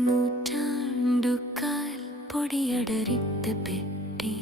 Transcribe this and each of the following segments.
നൂറ്റാണ്ടുക്കാൽ പൊടിയടരിട്ട പെട്ടി.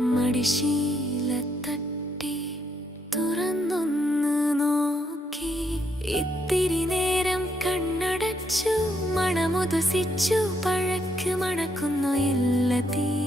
മടിശീല തട്ടി തുറന്നൊന്ന് നോക്കി. ഇത്തിരി നേരം കണ്ണടച്ചു മണമുതുസിച്ചു പഴക്ക് മണക്കുന്നു ഇല്ലതീ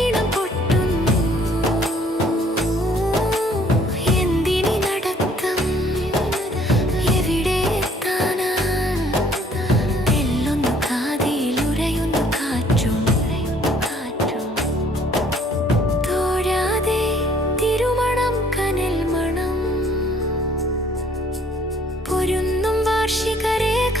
ഒരു പഠിക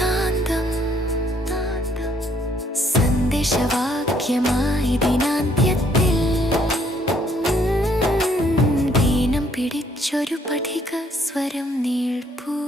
താന്തം സന്ദേശവാക്യമായി പിടിച്ചൊരു സ്വരം നീൾപ്പൂ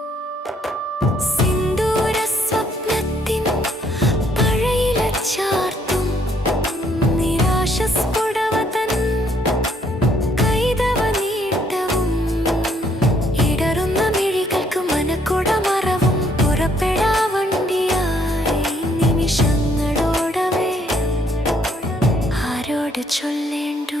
ചൊല്ലേണ്ടു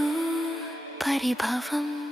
പരിഭവം